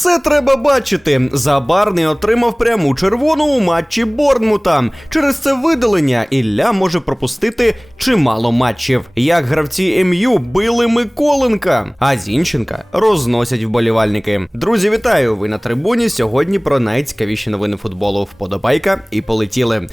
Це треба бачити. Забарний отримав пряму червону у матчі Борнмута. Через це видалення Ілля може пропустити чимало матчів. Як гравці МЮ били Миколенка, а Зінченка розносять вболівальники. Друзі, вітаю! Ви на трибуні. Сьогодні про найцікавіші новини футболу. Вподобайка і полетіли.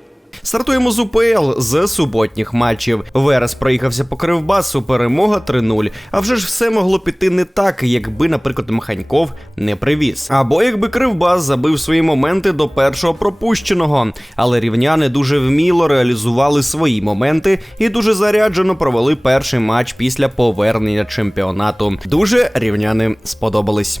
Стартуємо з УПЛ з суботніх матчів. Верес проїхався по Кривбасу, перемога 3-0. А вже ж все могло піти не так, якби, наприклад, Маханьков не привіз. Або якби Кривбас забив свої моменти до першого пропущеного. Але рівняни дуже вміло реалізували свої моменти і дуже заряджено провели перший матч після повернення чемпіонату. Дуже рівняни сподобались.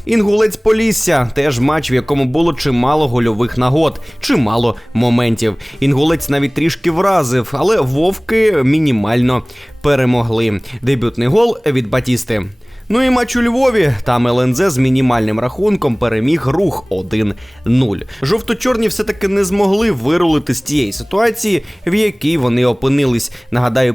Інгулець Полісся теж матч, в якому було чимало гольових нагод, чимало моментів. Інгулець навіть трішки вразив, але вовки мінімально перемогли. Дебютний гол від Батісти. Ну і матч у Львові. Там ЛНЗ з мінімальним рахунком переміг рух 1-0. Жовто-чорні все-таки не змогли вирулити з тієї ситуації, в якій вони опинились. Нагадаю,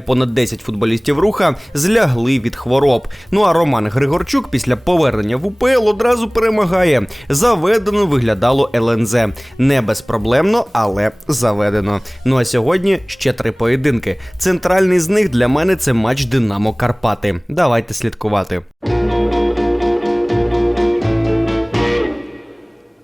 понад 10 футболістів руха злягли від хвороб. Ну а Роман Григорчук після повернення в УПЛ одразу перемагає. Заведено виглядало ЛНЗ. Не безпроблемно, але заведено. Ну а сьогодні ще три поєдинки. Центральний з них для мене це матч Динамо Карпати. Давайте слідкувати.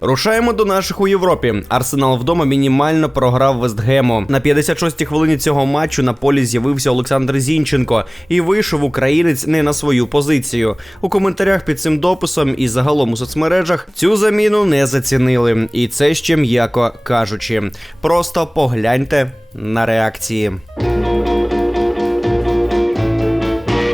Рушаємо до наших у Європі. Арсенал вдома мінімально програв Вестгему. На 56-й хвилині цього матчу на полі з'явився Олександр Зінченко і вийшов українець не на свою позицію. У коментарях під цим дописом і загалом у соцмережах цю заміну не зацінили. І це ще м'яко кажучи. Просто погляньте на реакції.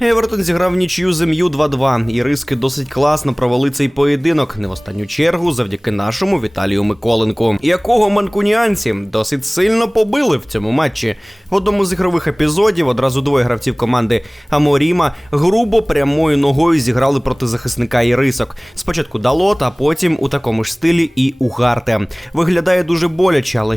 Евертон зіграв нічию з МЮ 2-2, і риски досить класно провели цей поєдинок, не в останню чергу завдяки нашому Віталію Миколенку, якого манкуніанці досить сильно побили в цьому матчі. В одному з ігрових епізодів одразу двоє гравців команди Аморіма грубо прямою ногою зіграли проти захисника і рисок. Спочатку Далот, а потім у такому ж стилі і Угарте. Виглядає дуже боляче, але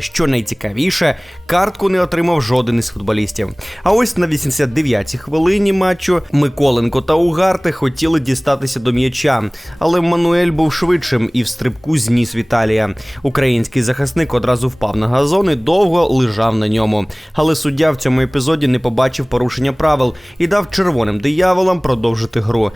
що найцікавіше, картку не отримав жоден із футболістів. А ось на 89-й хвилині матчу Миколенко та Угарте хотіли дістатися до м'яча, але Мануель був швидшим і в стрибку зніс Віталія. Український захисник одразу впав на газон і довго лежав на ньому. Але суддя в цьому епізоді не побачив порушення правил і дав червоним дияволам продовжити гру.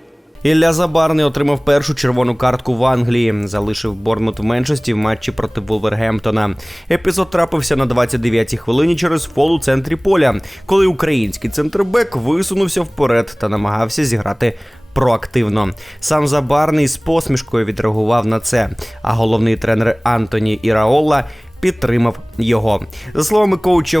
Ілля Забарний отримав першу червону картку в Англії. Залишив Борнмут в меншості в матчі проти Вулвергемптона. Епізод трапився на 29-й хвилині через фол у центрі поля, коли український центрбек висунувся вперед та намагався зіграти. Проактивно сам Забарний з посмішкою відреагував на це. А головний тренер Антоні Іраола підтримав його. За словами коуча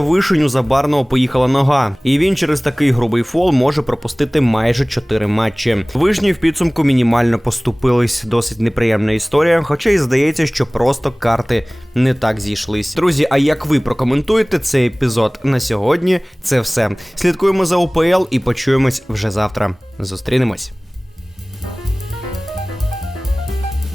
Вишеню, Забарного поїхала нога, і він через такий грубий фол може пропустити майже 4 матчі. Вишні в підсумку мінімально поступились. Досить неприємна історія, хоча й здається, що просто карти не так зійшлись. Друзі, а як ви прокоментуєте цей епізод на сьогодні? Це все. Слідкуємо за УПЛ і почуємось вже завтра. Зустрінемось.